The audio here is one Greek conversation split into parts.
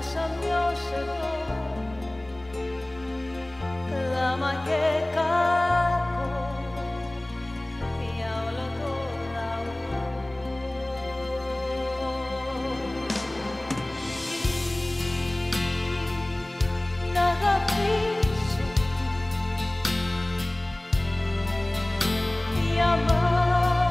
casa mio Señor, clama que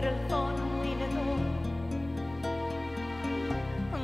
παρελθόν μου είναι εδώ.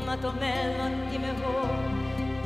Μα το μέλλον είμαι εγώ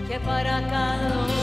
και παρακαλώ.